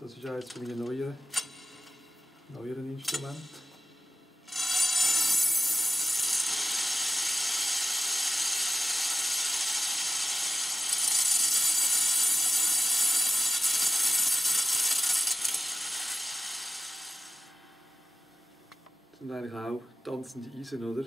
Das ist eines meiner neueren, neueren Instrumente. Das sind eigentlich auch tanzende Eisen, oder?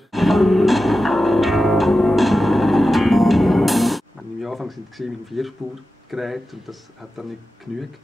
Am Anfang waren wir mit dem Vierspurgerät und das hat dann nicht genügt.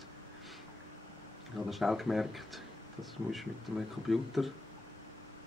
Ich habe dann schnell gemerkt, das musst mit einem Computer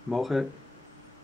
machen.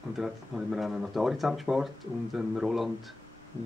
Und dann haben wir einen Atari zusammengespart und einen Roland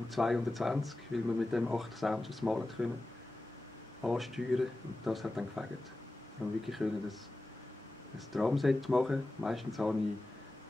U220, weil wir mit dem 8 Sounds aufs Mal können ansteuern Und das hat dann gefegt. Wir haben wirklich können das ein Drumset machen. Meistens habe ich,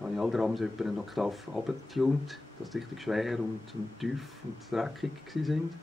habe ich alle Drums etwa einen Oktav abgetuned, dass sie richtig schwer und, und tief und dreckig waren.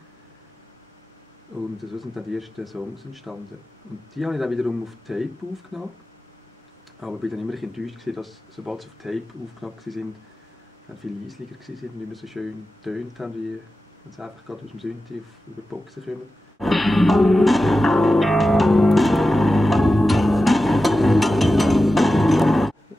Und so sind dann die ersten Songs entstanden. Und die habe ich dann wiederum auf Tape aufgenommen. Aber ich war dann immer enttäuscht, gewesen, dass sobald sie auf Tape aufgenommen waren, dann viel leislicher waren und nicht mehr so schön tönt haben, wie wenn sie einfach gerade aus dem Synthi über die Boxen kommen.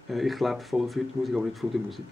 Äh, ich lebe voll für die Musik, aber nicht von der Musik.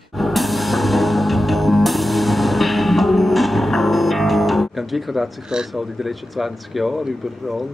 Entwickelt hat sich das halt in den letzten 20 Jahren über all,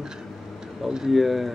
all die, äh,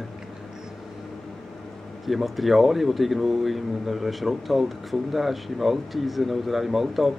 die Materialien, die du irgendwo in einer Schrotthalde gefunden hast, im Alteisen oder auch im Alltag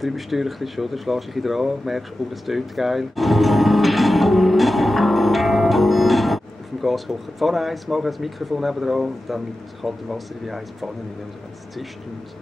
drüber stürchelst, oder? Schlägst dich dran, merkst, oh, das tönt geil. Auf dem Gaskocher Pfanne-Eis machen, das Mikrofon nebenan und dann mit kaltem Wasser in die heiße Pfanne rein, also wenn es zischt. Und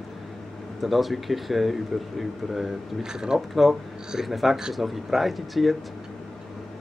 dann das wirklich äh, über, über äh, den Mikrofon abgenommen, vielleicht einen Effekt, das noch in die Breite zieht.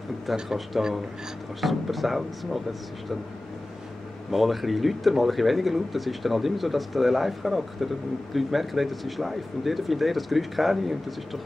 Und dann kannst du da, kannst super Sounds machen. Das ist dann mal ein bisschen lauter, mal ein bisschen weniger laut. Das ist dann halt immer so, dass der Live-Charakter, und die Leute merken, hey, das ist live. Und jeder findet, hey, das Geräusch kenne ich und das ist doch...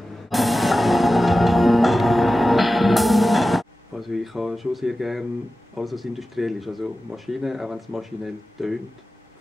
Also ich habe schon sehr gerne alles, was industriell ist. Also Maschinen, auch wenn es maschinell tönt,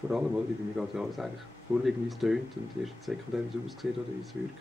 vor allem, oder? Bei mir ja alles eigentlich vorwiegend, wie es tönt und erst sekundär, wie es aussieht oder wie es wirkt.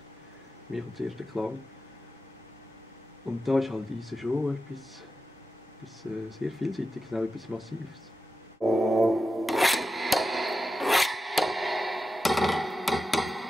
Für mich kommt zuerst der Klang. Und da ist halt Eisen schon etwas, etwas äh, sehr Vielseitiges, auch etwas Massives.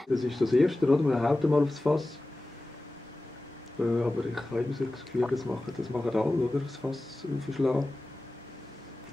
Das ist das Erste, oder? Man haut mal aufs Fass. Äh, aber ich habe immer so das Gefühl, das machen, das machen alle, oder? Das Fass aufschlagen.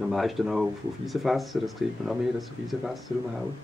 Am meisten auch auf, auf Eisenfässer, das sieht man auch mehr, dass auf Eisenfässer rumhauen.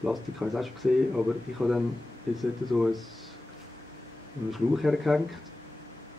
Plastik habe ich auch schon gesehen, aber ich habe dann jetzt so ein, einen Schlauch hergehängt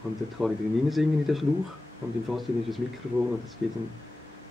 und dort kann ich drin singen in den Schlauch und im Fass ist ein Mikrofon und es gibt einen,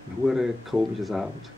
einen komischen Sound.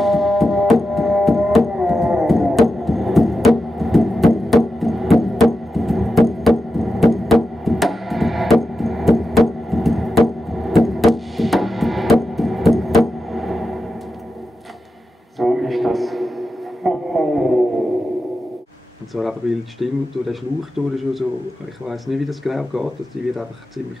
Zwar einfach, weil die Stimme durch den Schlauch durch ist so, ich weiß nicht, wie das genau geht, dass die wird einfach ziemlich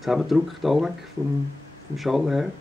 zusammengedrückt vom, vom Schall her.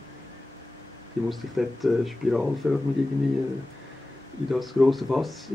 Die muss sich dort äh, spiralförmig irgendwie äh, in das grosse Fass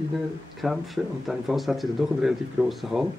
kämpfen und dann im Fass hat sie dann doch einen relativ grossen Hall.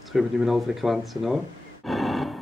Jetzt kommen nicht mehr alle Frequenzen an.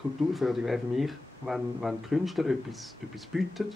Kulturförderung wäre für mich, wenn, wenn Künstler etwas, etwas bieten,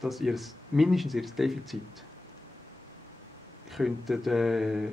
dass ihr mindestens ihr Defizit könnten, äh,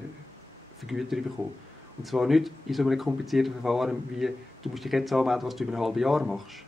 vergütet bekommen. Und zwar nicht in so einem komplizierten Verfahren wie, du musst dich jetzt anmelden, was du über ein halbes Jahr machst.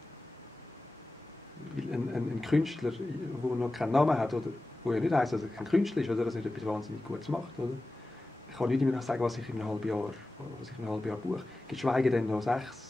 Weil ein, ein, ein Künstler, der noch keinen Namen hat, oder wo ja nicht heisst, dass er kein Künstler ist, oder dass er etwas wahnsinnig Gutes macht, oder? Ich kann nicht immer sagen, was ich in einem halben Jahr, was ich in einem halben Jahr buche. Geschweige denn noch sechs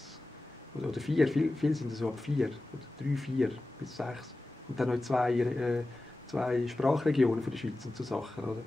oder, vier, viele viel sind so ab vier, oder drei, vier bis sechs. Und dann noch zwei, äh, zwei Sprachregionen von der Schweiz und so Sachen, oder?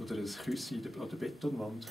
Oder ein Küsse an der Betonwand.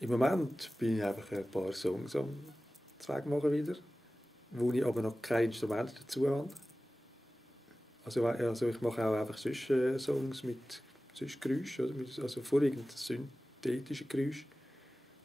Im Moment bin ich einfach ein paar Songs am Zweig machen wieder, wo ich aber noch kein Instrument dazu habe. Also, also ich mache auch einfach sonst äh, Songs mit sonst Geräusch, oder? also vorwiegend synthetische Geräusch.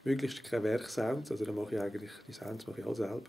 Möglichst keine Werksounds, also dann mache ich eigentlich, die Sounds mache ich alle selber.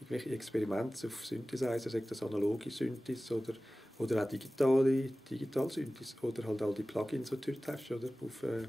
Irgendwelche Experimente auf Synthesizer, sei das analoge Synthes oder, oder auch digitale, digital Synthes oder halt all die Plugins, die du hast, oder? auf äh,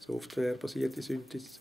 Software-basierte Synthes.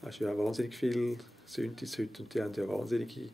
Da hast du ja auch wahnsinnig viele Synthes heute und die haben ja wahnsinnige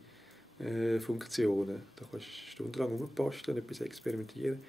äh, Funktionen. Da kannst du stundenlang rumbasteln, etwas experimentieren.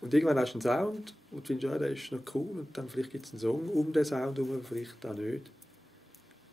Und irgendwann hast du einen Sound und findest, ja, der ist noch cool und dann vielleicht gibt es einen Song um den Sound herum, vielleicht auch nicht.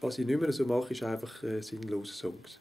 Was ich nicht mehr so mache, ist einfach äh, sinnlose Songs.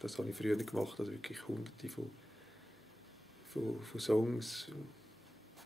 Das habe ich früher gemacht, also wirklich hunderte von, von, von Songs.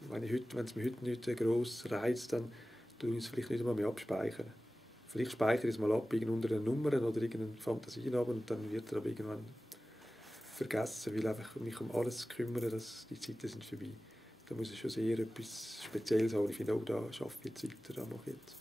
Wenn, es mich heute nicht gross reizt, dann tue ich es vielleicht nicht einmal mehr abspeichern. Vielleicht speichere ich es mal ab unter einer Nummer oder irgendeine Fantasie und dann wird er aber irgendwann vergessen, weil einfach mich um alles kümmern, dass die Zeiten sind vorbei. Da muss es schon sehr etwas Spezielles haben. Ich finde, auch da schaffe ich jetzt weiter, da mache ich jetzt.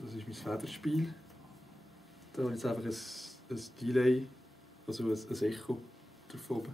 Das ist mein Federspiel. Da habe ich jetzt einfach ein, ein Delay, also ein, ein Echo drauf oben.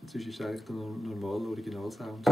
Und sonst ist es eigentlich der normale Originalsound.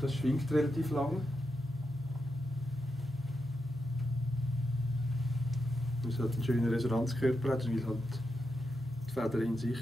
das schwingt relativ lang. Es hat einen schönen Resonanzkörper, weil halt Feder in sich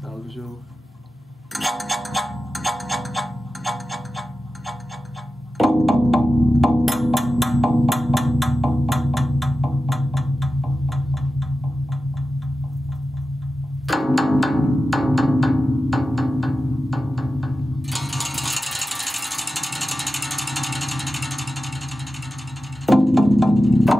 selber schon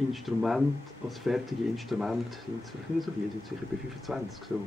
Instrument, als fertige Instrument sind es vielleicht nicht so viele, sind es sicher bei 25 so.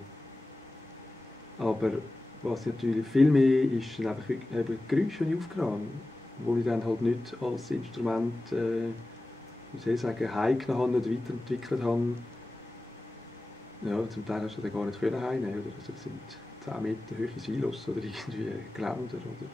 Aber was natürlich viel mehr ist, sind einfach eben Geräusche, die ich aufgenommen habe, die ich dann halt nicht als Instrument, äh, soll ich sagen, heimgenommen habe, nicht weiterentwickelt habe. Ja, zum Teil hast du das gar nicht können heimnehmen, oder? Also das sind 10 Meter hohe Silos oder irgendwie Geländer oder,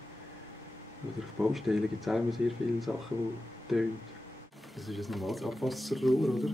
oder auf Baustellen gibt es auch immer sehr viele Sachen, die tönen. Das ist ein normales Abwasserrohr, oder?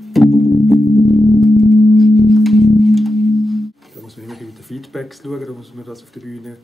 Da muss man immer mit den Feedbacks schauen, da muss man das auf der Bühne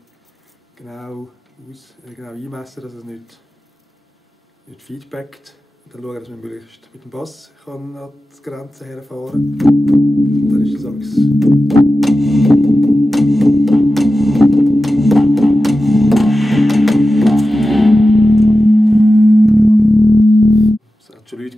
genau, aus, äh, genau einmessen, dass es nicht, nicht feedbackt. Und dann schauen, dass man möglichst mit dem Bass kann an die Grenze herfahren kann. Dann ist das alles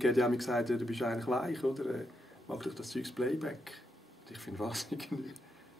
Leute haben gesagt, ja, du bist eigentlich weich, oder? Äh, mach doch das Zeugs Playback. Und ich finde, was?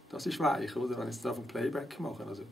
Das ist weich, oder? Wenn ich jetzt davon Playback mache. Also.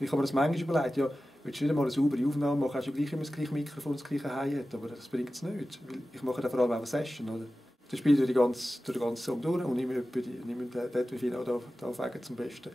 Ich habe mir das manchmal überlegt, ja, willst du nicht einmal eine saubere Aufnahme machen, hast du gleich immer das gleiche Mikrofon, das gleiche Hi-Hat, aber das bringt es nicht, weil ich mache dann vor allem auch eine Session, oder? Du spielst durch, die ganze, durch den ganzen Song durch und nehme dort, wie viele da, da aufwägen zum Besten.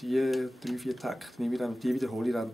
Die drei, vier Takte nehme ich dann und die wiederhole ich dann.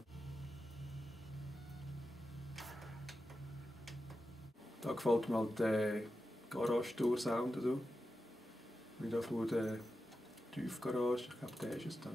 Da gefällt mir halt der Garage-Tour-Sound. Also. Wie da von der Tiefgarage, ich glaube, der ist es da.